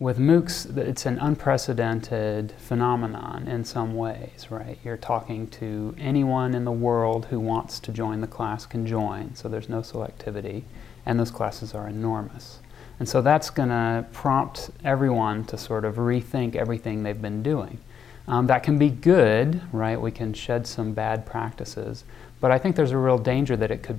with MOOCs, it's an unprecedented phenomenon in some ways, right? You're talking to anyone in the world who wants to join the class can join, so there's no selectivity, and those classes are enormous. And so that's going to prompt everyone to sort of rethink everything they've been doing. Um, that can be good, right? We can shed some bad practices. But I think there's a real danger that it could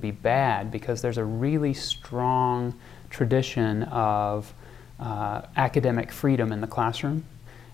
be bad because there's a really strong tradition of uh, academic freedom in the classroom.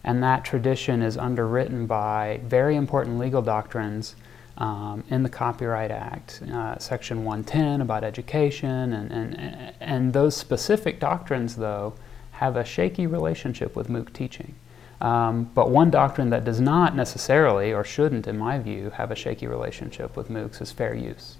And that tradition is underwritten by very important legal doctrines um, in the Copyright Act, uh, Section 110 about education, and, and, and those specific doctrines, though, have a shaky relationship with MOOC teaching. Um, but one doctrine that does not necessarily, or shouldn't, in my view, have a shaky relationship with MOOCs is fair use.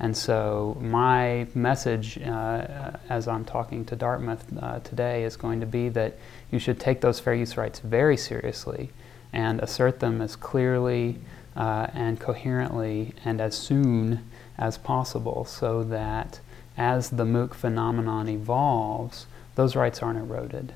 And so, my message uh, as I'm talking to Dartmouth uh, today is going to be that you should take those fair use rights very seriously and assert them as clearly uh, and coherently and as soon as possible so that as the MOOC phenomenon evolves, those rights aren't eroded.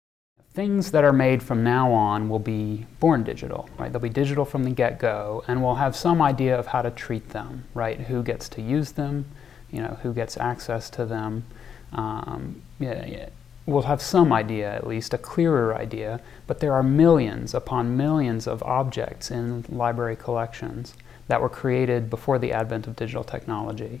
Things that are made from now on will be born digital, right? They'll be digital from the get-go, and we'll have some idea of how to treat them, right? Who gets to use them, you know, who gets access to them. Um, yeah, yeah we'll have some idea, at least a clearer idea, but there are millions upon millions of objects in library collections that were created before the advent of digital technology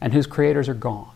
and whose creators are gone.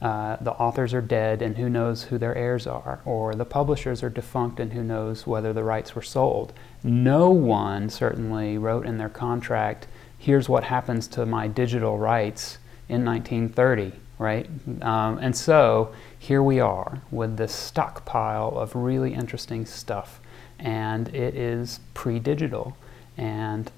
Uh, the authors are dead and who knows who their heirs are, or the publishers are defunct and who knows whether the rights were sold. No one certainly wrote in their contract, here's what happens to my digital rights in 1930, right? Um, and so here we are with this stockpile of really interesting stuff, and it is pre digital, and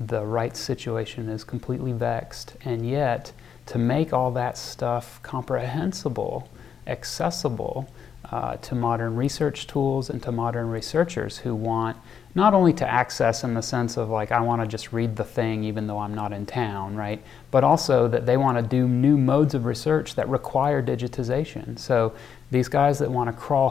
the rights situation is completely vexed. And yet, to make all that stuff comprehensible, accessible uh, to modern research tools and to modern researchers who want not only to access in the sense of like I want to just read the thing even though I'm not in town, right? But also that they want to do new modes of research that require digitization. So these guys that want to crawl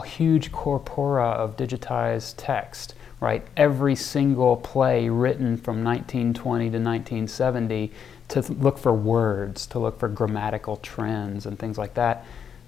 huge corpora of digitized text, right? Every single play written from 1920 to 1970 to look for words, to look for grammatical trends and things like that.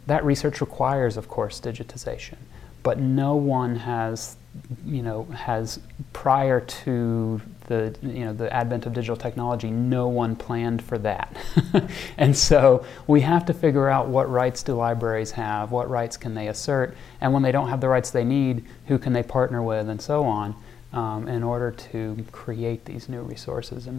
That research requires, of course, digitization. But no one has you know, has prior to the, you know, the advent of digital technology, no one planned for that. and so we have to figure out what rights do libraries have, what rights can they assert, and when they don't have the rights they need, who can they partner with, and so on, um, in order to create these new resources and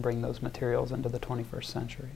bring those materials into the 21st century.